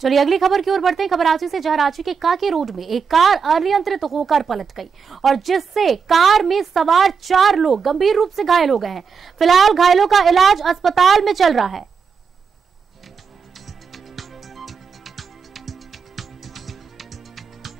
चलिए, अगली खबर की ओर बढ़ते हैं। खबर रांची से, जहाँ रांची के काकी रोड में एक कार अनियंत्रित होकर पलट गई और जिससे कार में सवार चार लोग गंभीर रूप से घायल हो गए हैं। फ़िलहाल घायलों का इलाज अस्पताल में चल रहा है।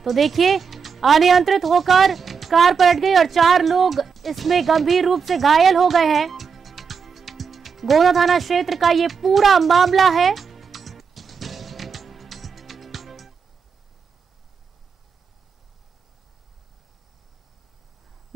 तो देखिए, अनियंत्रित होकर कार पलट गई और चार लोग इसमें गंभीर रूप से घायल हो गए हैं। गोना थाना क्षेत्र का ये पूरा मामला है।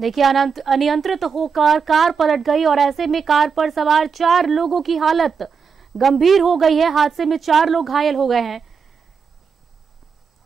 देखिए अनियंत्रित होकर कार पलट गई और ऐसे में कार पर सवार चार लोगों की हालत गंभीर हो गई है। हादसे में चार लोग घायल हो गए हैं।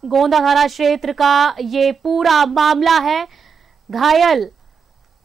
गोंदा थाना क्षेत्र का ये पूरा मामला है। घायल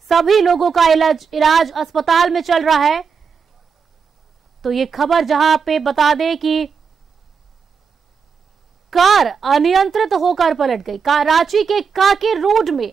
सभी लोगों का इलाज इलाज अस्पताल में चल रहा है। तो ये खबर जहाँ पे बता दें कि कार अनियंत्रित होकर पलट गई। रांची के काके रोड में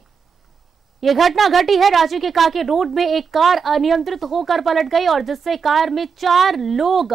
यह घटना घटी है रांची के काके रोड में एक कार अनियंत्रित होकर पलट गई और जिससे कार में चार लोग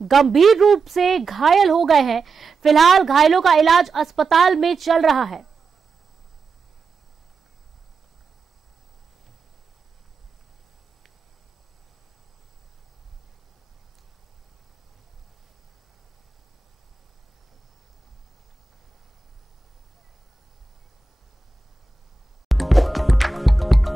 गंभीर रूप से घायल हो गए हैं। फ़िलहाल घायलों का इलाज अस्पताल में चल रहा है।